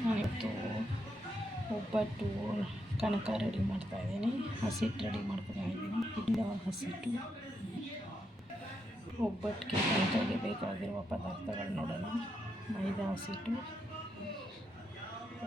ನಾನಿವತ್ತು ಒಬ್ಬಟ್ಟು ಕಣಕ ರೆಡಿ ಮಾಡ್ತಾಯಿದ್ದೀನಿ ಹಸಿಟ್ಟು ರೆಡಿ ಮಾಡ್ಕೊತಾ ಇದ್ದೀನಿ. ಇಲ್ಲ ಹಸಿಟ್ಟು. ಒಬ್ಬಟ್ಟಿಗೆ ಕನಕಗೆ ಬೇಕಾಗಿರುವ ಪದಾರ್ಥಗಳು ನೋಡೋಣ. ಮೈದಾ ಹಸಿಟ್ಟು,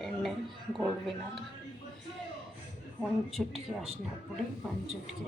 ಎಣ್ಣೆ ಗೋಲ್ಡ್ ವಿನರ್ ಒಂದು ಚುಟ್ಕಿ ಅರಿಶಿನ ಪುಡಿ ಒಂದು ಚುಟ್ಕಿ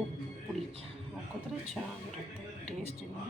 ಉಪ್ಪು ಪುಡಿ ಹಾಕಿದ್ರೆ ಚೆನ್ನಾಗಿರುತ್ತೆ. ಟೇಸ್ಟಿನೂ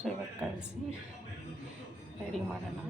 ಸೊ ಇವಾಗ ಕಲಸಿ. ರೆಡಿ ಮಾಡೋಣ.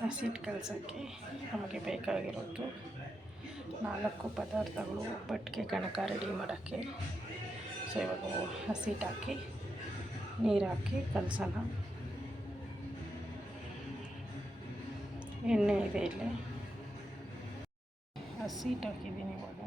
ಹಸಿಟ್ಟು ಕಲಸೋಕ್ಕೆ ನಮಗೆ ಬೇಕಾಗಿರೋದು ನಾಲ್ಕು ಪದಾರ್ಥಗಳು ಒಬ್ಬಟ್ಟಿಗೆ ಕಣಕ ರೆಡಿ ಮಾಡೋಕ್ಕೆ. ಸೊ ಇವಾಗ ಹಸಿಟ್ಟು ಹಾಕಿ, ನೀರು ಹಾಕಿ ಕಲಸೋಣ. ಎಣ್ಣೆ ಇದೆ ಇಲ್ಲಿ. ಹಸಿಟ್ಟು ಹಾಕಿದ್ದೀನಿ ಇವಾಗ.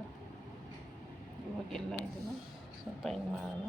ಇವಾಗೆಲ್ಲ ಇದನ್ನು. ಸ್ವಲ್ಪ ಹಿಂಗೆ ಮಾಡೋಣ.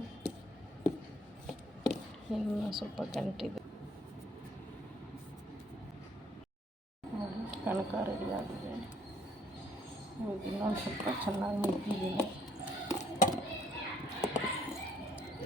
ಇನ್ನು ಸ್ವಲ್ಪ ಗಂಟಿದೆ. ಕಣಕ ರೆಡಿ ಆಗಿದೆ. ಇನ್ನೊಂದು ಸ್ವಲ್ಪ ಚೆನ್ನಾಗಿ ಮಿದ್ದಿದ್ದೀನಿ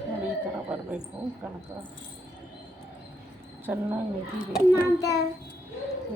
ನೋಡಿ, ಈ ಥರ ಬರಬೇಕು ಕನಕ. ಚೆನ್ನಾಗಿ ಮಿದ್ದಿಬೇಕು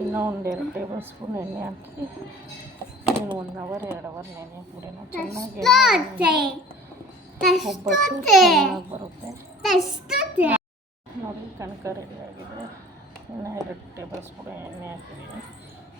ಇನ್ನೂ ಒಂದು ಎರಡು ಟೇಬಲ್ ಸ್ಪೂನ್ ಎಣ್ಣೆ ಹಾಕಿ. ಇನ್ನು ಒಂದು ಅವರ್ ಎರಡು ಅವರ್ ನೆನೆ ಬಿಡೋಣ ಚೆನ್ನಾಗಿ ಒಬ್ಬಟ್ಟು ಚೆನ್ನಾಗಿ ಬರುತ್ತೆ. ನೋಡಿ ಕನಕ ರೆಡಿ ಆಗಿದೆ. ಇನ್ನು ಎರಡು ಟೇಬಲ್ ಸ್ಪೂನ್ ಎಣ್ಣೆ ಹಾಕಿದ್ದೀನಿ.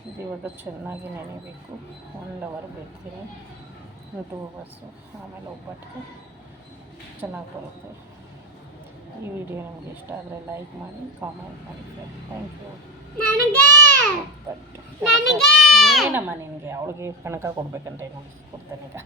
ಇದು ಇವಾಗ ಚೆನ್ನಾಗಿ ನೆನೆಯಬೇಕು ಒಂದು ಅವರ್ ಬಿಡ್ತೀನಿ. ಟೂ ಅವರ್ಸು ಆಮೇಲೆ ಒಬ್ಬಟ್ಟಿಗೆ ಚೆನ್ನಾಗಿ ಬರುತ್ತೆ. ಈ ವಿಡಿಯೋ ನಿಮಗೆ ಇಷ್ಟ ಆದರೆ ಲೈಕ್ ಮಾಡಿ ಕಾಮೆಂಟ್ ಮಾಡಿ ಥ್ಯಾಂಕ್ ಯು ಬಟ್ ಏನಮ್ಮ ನಿನಗೆ, ಅವಳಿಗೆ ಕಣಕ ಕೊಡ್ಬೇಕಂದ್ರೆ ನೋಡಿ, ಕೊಡ್ತೇನೆ ಈಗ.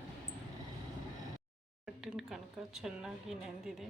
ಕಟ್ಟಿನ ಕಣಕ ಚೆನ್ನಾಗಿ ನೆಂದಿದೆ.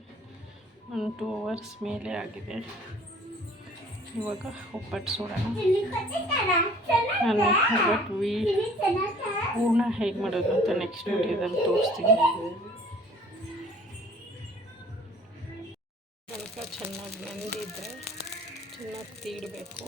ಒಂದು ಟೂ ಅವರ್ಸ್ ಮೇಲೆ ಆಗಿದೆ. ಇವಾಗ ಒಬ್ಬಟ್ಟು ಸುಡೋಣ. ನಾನು ಒಬ್ಬಟ್ಟು ವಿ ಹೂರ್ಣ ಹೇಗೆ ಮಾಡೋದು ಅಂತ ನೆಕ್ಸ್ಟ್ ವೀಡಿಯೋದಲ್ಲಿ ತೋರಿಸ್ತೀನಿ. ಕಣಕ ಚೆನ್ನಾಗಿ ನೆಂದಿದ್ರೆ ಚೆನ್ನಾಗಿ ತೀಡಬೇಕು.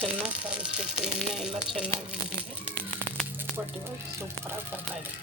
ಚೆನ್ನಾಗಿ ಕಾಯಿಸ್ಬೇಕು ಎಣ್ಣೆ ಎಲ್ಲ ಚೆನ್ನಾಗಿ ಹಿಂಡಿದೆ ಬಟ್ ಇವಾಗ ಸೂಪರಾಗಿ ಬರ್ತಾಯಿದೆ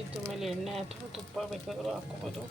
ಇದ್ರ ಮೇಲೆ ಎಣ್ಣೆ ಅಥವಾ ತುಪ್ಪ ಬೇಕಾದರೂ ಹಾಕ್ಕೋಬೋದು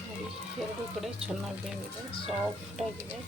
ನೋಡಿ ಎರಡೂ ಕಡೆ ಚೆನ್ನಾಗಿ ಬೆಂದಿದೆ ಸಾಫ್ಟಾಗಿದೆ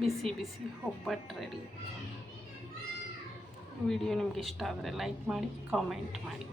ಬಿಸಿ ಬಿಸಿ ಒಬ್ಬಟ್ಟು ರೆಡಿ ವಿಡಿಯೋ ನಿಮ್ಗೆ ಇಷ್ಟ ಆದರೆ ಲೈಕ್ ಮಾಡಿ ಕಾಮೆಂಟ್ ಮಾಡಿ.